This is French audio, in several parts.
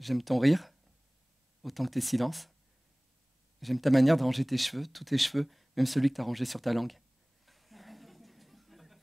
J'aime ton rire, autant que tes silences. J'aime ta manière de ranger tes cheveux, tous tes cheveux, même celui que tu as rangé sur ta langue.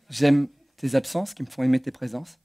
J'aime tes absences qui me font aimer tes présences.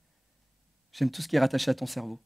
J'aime tout ce qui est rattaché à ton cerveau.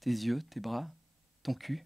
Tes yeux, tes bras, ton cul.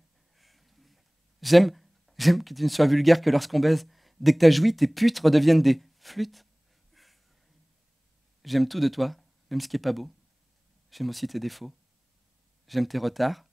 J'aime, que tu ne sois vulgaire que lorsqu'on baise. Dès que tu as joui, tes putes redeviennent des flûtes. J'aime tout de toi, même ce qui n'est pas beau. J'aime aussi tes défauts. J'aime tes retards.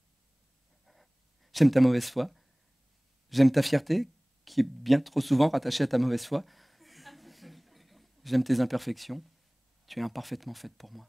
J'aime ta mauvaise foi. J'aime ta fierté, qui est bien trop souvent rattachée à ta mauvaise foi. J'aime tes imperfections. Tu es imparfaitement faite pour moi.